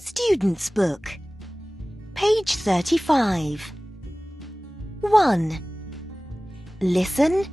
Student's Book, page 35. 1. Listen,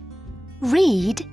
read,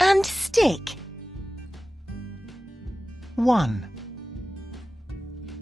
and stick. 1.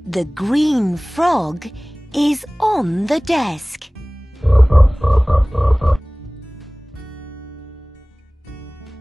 The green frog is on the desk.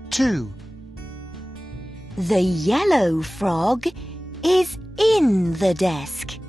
2. The yellow frog is in the desk.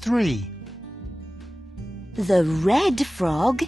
3. The red frog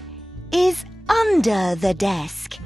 is under the desk.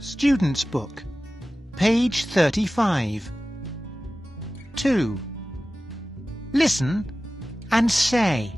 Student's Book, page 35. 2. Listen and say.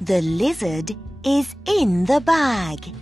The lizard is in the bag.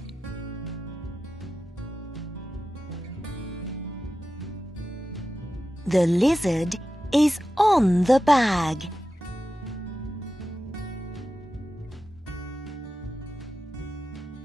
The lizard is on the bag.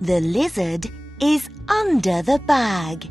The lizard is under the bag.